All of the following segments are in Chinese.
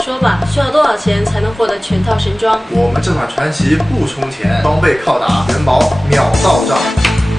说吧，需要多少钱才能获得全套神装？我们这款传奇不充钱，装备靠打，元宝秒到账。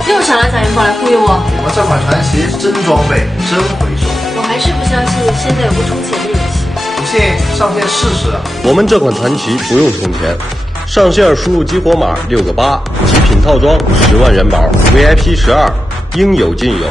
又想来攒元宝来忽悠我？我们这款传奇真装备真回收。我还是不相信现在有不充钱的游戏。不信上线试试。我们这款传奇不用充钱，上线输入激活码六个八，极品套装十万元宝，VIP 十二，应有尽有，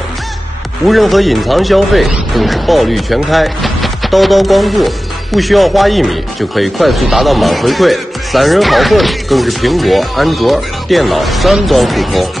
无任何隐藏消费，更是爆率全开，刀刀光做，不需要花一米就可以快速达到满回馈，散人好混，更是苹果、安卓、电脑三端互通。